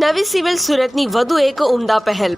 નવી સિવિલ સુરતની વધુ એક ઉમદા પહેલ.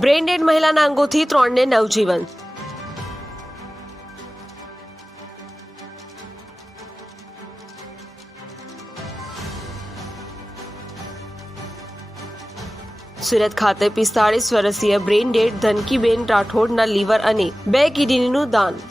બ્રેઇનડેડ મહિલાના અંગોથી ત્રણને નવજીવન. સુરત ખાતે પિસ્તાળીસ વર્ષીય બ્રેઇન ડેડ ધનકીબેન રાઠોડના લીવર અને બે કિડનીનું દાન.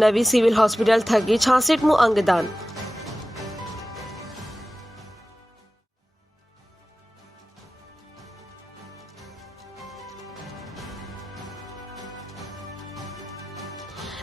નવી સિવિલ હોસ્પિટલ થકી છાસઠમું અંગદાન.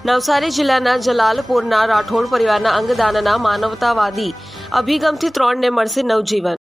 નવસારી જિલ્લાના જલાલપુરના રાઠોડ પરિવારના અંગદાનના માનવતાવાદી અભિગમથી ત્રણને મળશે નવજીવન.